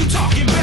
you talking about?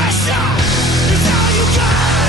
pressure is all you got